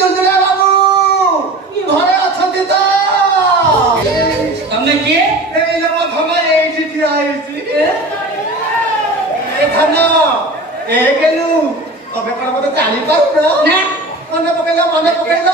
জুলজুলিয়া বাবু ঘরে অଛନ୍ତି তো ତମେ କିଏ ଏଇ ଲୋକ ଖବର ଏଇଠି ଠିଆ ହେଇଛି ଏ ଧାନ ଏ ଗେଲୁ ତମେ କଣ ମୋତେ ଚାଲି ପାରୁନ ମନେ ପକେଇଲ ମନେ ପକେଇଲ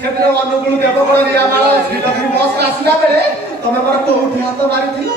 ସେଦିନ ଅନୁଗୁଳ ଦେବଗଡ଼ ରିଆମାଳ ଶ୍ରୀଲକ୍ଷ୍ମୀ ବସ୍ ଆସିଲା ବେଳେ ତମେ ମୋର କୋଉଠି ହାତ ମାରିଥିଲ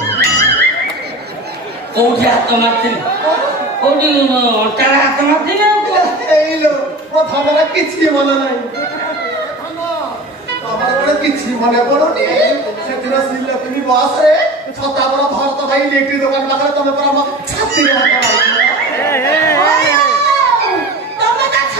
କୋଉଠି ହାତ ମାରିଥିଲି କୋଉଠି ଅଣ୍ଟାରେ ହାତ ମାରିଥିଲି কথা বলা কিছুই মনে নাই আমার বলে কিছু মনে করুনি সেদিন সিল তুমি বাসে ছাতা বড় ভরত ভাই লেটি দোকান পাখলে তুমি পর আমার ছাতি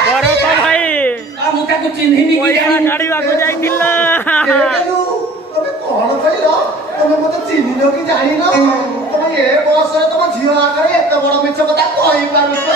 ভরত ভাই ମୁଁ ତାକୁ ଚିହ୍ନିନି କି ଜାଣିନି ଛାଡ଼ିବାକୁ ଯାଇଥିଲା ତମେ କଣ କହିଲ ତମେ ମତେ ଚିହ୍ନିନ କି ଜାଣିନ ତମେ ଏ ବୟସରେ ତମ ଝିଅ ଆଗରେ ଏତେ ବଡ ମିଛ କଥା କହିପାରୁଛ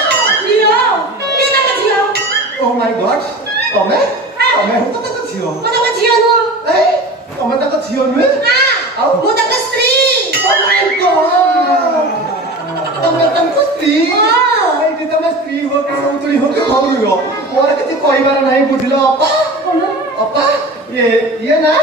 Oh my god. ତମେ ତମେ ହଉ ତ ତାଙ୍କ ଝିଅ। ମୁଁ ତାଙ୍କ ଝିଅ ନୁହଁ। ଏଇ ତମେ ତାଙ୍କ ଝିଅ ନୁହେଁ? ନା। ଆଉ ମୁଁ ତାଙ୍କ ସ୍ତ୍ରୀ। Oh my god. ତମେ ତାଙ୍କ ସ୍ତ୍ରୀ। ଏଇଠି ତମେ ସ୍ତ୍ରୀ ହୋକ ସଉତୁଳି ହୋକ ହଉଛ। ମୋର କିଛି କହିବାର ନାହିଁ ବୁଝିଲ ଅପା। କଣ? ଅପା ଇଏ ଇଏ ନା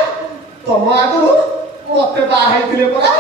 ତମ ଆଗରୁ ମତେ ବାହା ହେଇଥିଲେ ପରା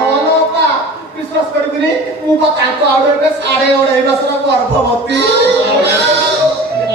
ହଁ ଅପା ବିଶ୍ୱାସ କରିବୁନି ମୁଁ ବା ତାଙ୍କ ଆଡୁ ଏବେ ସାଢେ ଅଢେଇ ବର୍ଷର ଗର୍ଭବତୀ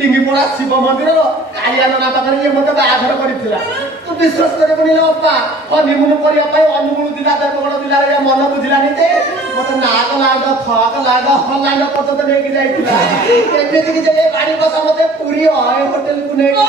ଲିଙ୍ଗିପଡ଼ା ଶିବ ମନ୍ଦିର କାଳିଆନନା ପାଖରେ ଇଏ ମୋତେ ବାହାଘର କରିଥିଲା ତୁ ବିଶ୍ୱାସ କରିବୁନି ଲୋ ଅପା ହନିମୁନ କରିବା ପାଇଁ ଅନୁଗୁଳ ଜିଲ୍ଲା ଦେବଗଡ଼ ଜିଲ୍ଲାରେ ଏ ମନ ବୁଝିଲାନି ଯେ ମୋତେ ନାଗ ଲାଗ ଫଗ ଲାଗ ହଲାଗ ପର୍ଯ୍ୟନ୍ତ ନେଇକି ଯାଇଥିଲା ଏମିତିକି ଯେ ଏ ବାଡ଼ି ବସା ମୋତେ ପୁରୀ ହଏ ହୋଟେଲକୁ ନେଇକି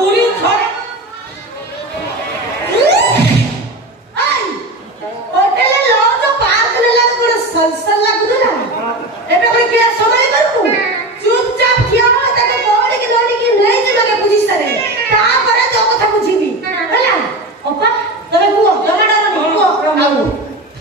ପୁରୀ ଥରେ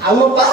ଆଉ ଅପା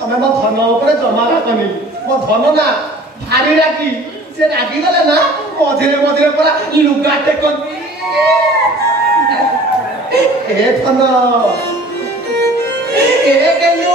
ତମେ ମୋ ଧନ ଉପରେ ଜମା ରଖନି ମୋ ଧନ ନା ଭାରି ରାଗି ସେ ରାଗିଗଲେ ନା ମଝିରେ ମଝିରେ ପରା ଲୁଗା ଟେକନ୍ତି ଏ ଧନ ଏ କେଲୁ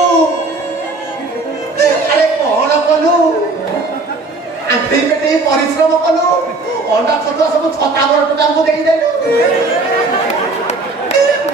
ଆରେ କଣ କଲୁ ଆଣ୍ଠେଇ ପେଟେଇ ପରିଶ୍ରମ କଲୁ ଅଣ୍ଡା ଛତୁଆ ସବୁ ଛତା ବରଟୁଟାଙ୍କୁ ଦେଇଦେଲୁ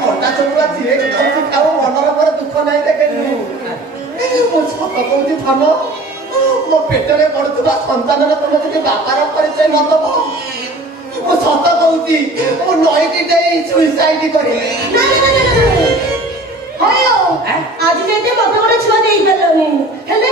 ଅଣ୍ଡା ଛତୁଆ ଯିଏ କହୁଛି ଧନ ମୋ ପେଟରେ ପଡୁଥିବା ସନ୍ତାନର ତମେ ଯଦି ବାପାର ପରିଚୟ ନଦବ ମୁଁ ସତ କହୁଛି ମୁଁ ନଈକି ଯାଇ ସୁଇସାଇଡ କରିଲି ଆଜି ଯଦି ବଡ ଗୋଟେ ଛୁଆ ଦେଇପାରିଲନି ହେଲେ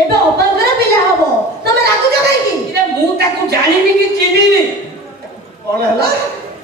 ଏବେ ଅପାଙ୍କର ପିଲା ହବ ତମେ ରାଗୁଛ କାହିଁକି ମୁଁ ତାକୁ ଜାଣିନି କି ଚିହ୍ନିନି କଣ ହେଲା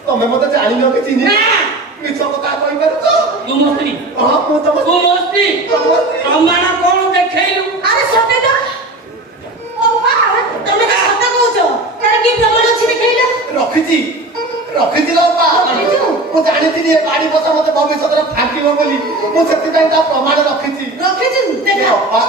ତମେ ମତେ ଜାଣିନ କି ଚିହ୍ନି ମିଛ କଥା କହିପାରୁଛ ତୁ ମୋ ସ୍ତ୍ରୀ ହଁ ମୁଁ ତମ ମୋ ସ୍ତ୍ରୀ ପ୍ରମାଣ କଣ ରଖିଛି ରଖିଛି ବାପା ମୁଁ ଜାଣିଥିଲି ଏ ବାଡ଼ି ବସା ମତେ ଭବିଷ୍ୟତର ଫାଟିବ ବୋଲି ମୁଁ ସେଥିପାଇଁ ତା ପ୍ରମାଣ ରଖିଛି ରଖିଛି ବାପା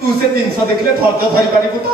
ତୁ ସେ ଜିନିଷ ଦେଖିଲେ ଧୈର୍ଯ୍ୟ ଧରିପାରିବୁ ତ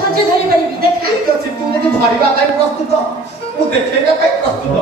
ଧୈର୍ଯ୍ୟ ଧରିପାରିବି ଠିକ ଅଛି ତୁ ଯଦି ଧରିବା ପାଇଁ ପ୍ରସ୍ତୁତ ମୁଁ ଦେଖେଇବା ପାଇଁ ପ୍ରସ୍ତୁତ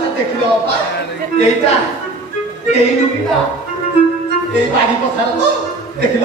ଆଚ୍ଛା ଦେଖିଲ ବାପା ଏଇଟା ଏଇ ରୁଟିଟା ଏଇ ବାଡ଼ି ପସାର ତ ଦେଖିଲ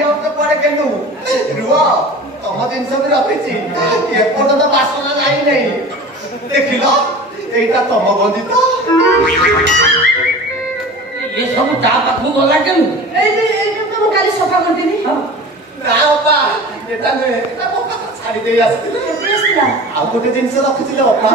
ಅಯ್ಯವ್ರನ್ನ ಕೊಡಕೆಂದು ಇರುವ ತಮ್ಮದಿನ ಸಮೇತ ಅಪಿಸಿ ಎಪ್ಪದ ವಾಸನ ನಾಯಿ ನೈ দেখিল এইটা তম গন্ধিত এসবু তা পাখু গলা কেন এই যে এইটা তো কালি সফা করতিনি হ্যাঁ। না অপা এটা নে এটা অপা ছাড়ি দেই আসছিল আর গোটে জিনিস রাখিছিল অপা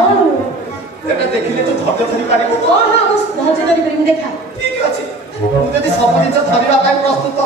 এটা দেখিলে তো ধৈর্য ধরি পারিব তো হ্যাঁ ধৈর্য ধরি পারিব দেখা ঠিক আছে মু যদি সব জিনিস ধরিবা পাই প্রস্তুত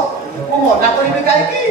ମୁଁ ମନା କରିବି କାହିଁକି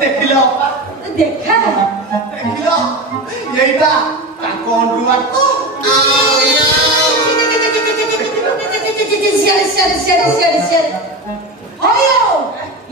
ଦେଖିଲ ଦେଖା ଦେଖିଲ ଏଇଟା ତାଙ୍କ ଅଣ୍ଡୁଆ ତ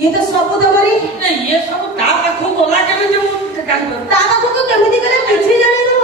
ଇଏ ତ ସବୁ ଦବରି ଇଏ ସବୁ ତା ପାଖକୁ ଗଲା କେମିତି ମୁଁ ତା ପାଖକୁ କେମିତି ଗଲେ ବୁଝି ଜାଣିବ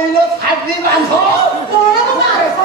কইলো ছাড়বি বাঁধো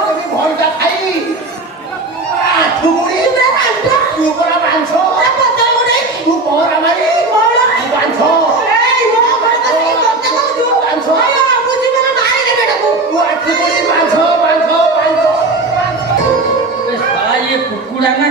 তুমি ভয়টা খাই তুমি তুই বাঁধো তুই বড় মারি বাঁধো কুকুরা না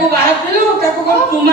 কোনো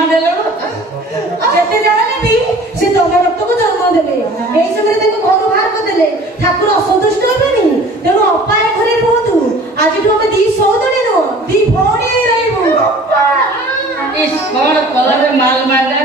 স্কর কলারে মাল মারা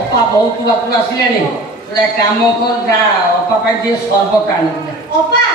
অপা বহুত বাপু আসলেনি তোরা কাম কর যা অপা পাই দিয়ে সর্বত আনিবি অপা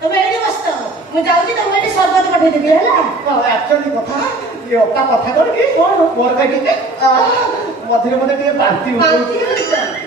তুমি এটি বসত মু যাচ্ছি তুমি এটি সর্বত পঠাই দেবি হেলা অ্যাকচুয়ালি কথা এই অপা কথা কর কি মোর মোর কাছে মধ্যে মধ্যে টিকে বান্তি বান্তি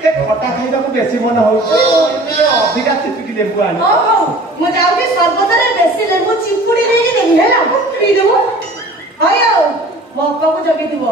ମତେ ଖଟା ଖାଇବାକୁ ବେଶୀ ମନ ହଉଛି ଅଧିକା ଚିପିକି ଲେମ୍ବୁ ଆଣି ହଉ ମୁଁ ଯାଉଛି ସର୍ବତରେ ବେଶୀ ଲେମ୍ବୁ ଚିପୁଡ଼ି ନେଇକି ଦେବି ହେଲା ପିଇଦେବୁ ହଇ ଆଉ ମୋ ଅପାକୁ ଜଗିଥିବ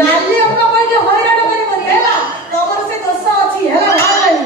ନାଲି ଅପା କହିକି ହଇରାଣ କରିବନି ହେଲା ତମର ସେ ଦୋଷ ଅଛି ହେଲା ବାହାରିଲାଣି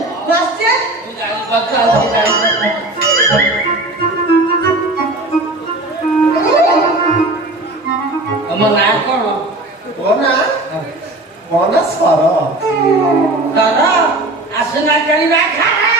ମୁଁ ଆସିଛେ ତମ ନାଁ କଣ ମୋ ନାଁ ମୋ ନାଁ তারা তারা আসনা କରିବା খারা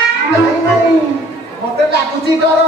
মতে লাগুচি কর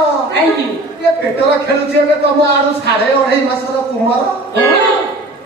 ଏ ପେଟର ଖେଳୁଛି ଏବେ ତମ ଆଡୁ ସାଢେ ଅଢେଇ ମାସର କୁମାର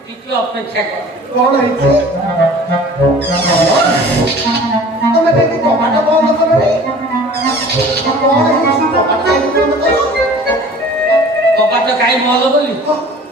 ଟିକେ ଅପେକ୍ଷା କର କଣ ହେଇଛି ତମେ କେମିତି କବାଟ ବନ୍ଦ କଲଣି କଣ ହେଇଛି କବାଟ କବାଟ କାହିଁ ବନ୍ଦ କଲି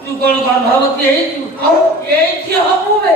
ତୁ କଣ ଗର୍ଭବତୀ ହେଇଛୁ ଆଉ ଏଇଠି ହବୁ ବେ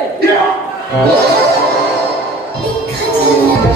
你看见了。